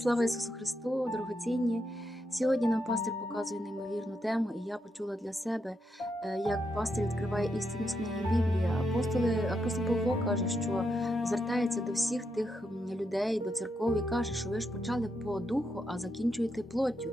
Слава Ісусу Христу, дорогоцінні! Сьогодні нам пастир показує неймовірну тему, і я почула для себе, е, як пастир відкриває істину з книги Біблії. Апостоли, апостол Павло каже, що звертається до всіх тих людей, до церков і каже, що ви ж почали по духу, а закінчуєте плоттю.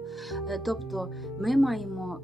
Е, Тобто ми маємо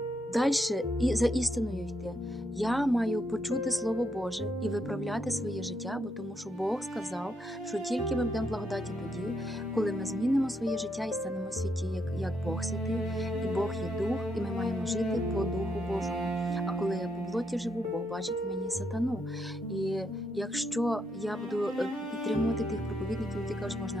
далі і за істиною йти. Я маю почути Слово Боже і виправляти своє життя, бо тому що Бог сказав, що тільки ми будемо благодаті тоді, коли ми змінимо своє життя і станемо в світі, як, як Бог святий, і Бог є дух, і ми маємо жити по духу Божому. А коли я по плоті живу, Бог бачить в мені сатану. І якщо я буду е, підтримувати тих проповідників, які кажуть, можна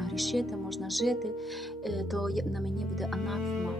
грішити, можна жити, е, то на мені буде анафема.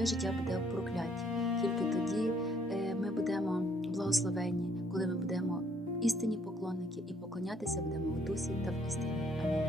Моє життя буде в прокляті. Тільки тоді е, ми будемо благословенні, коли ми будемо істинні поклонники і поклонятися будемо в дусі та в істині. Амінь.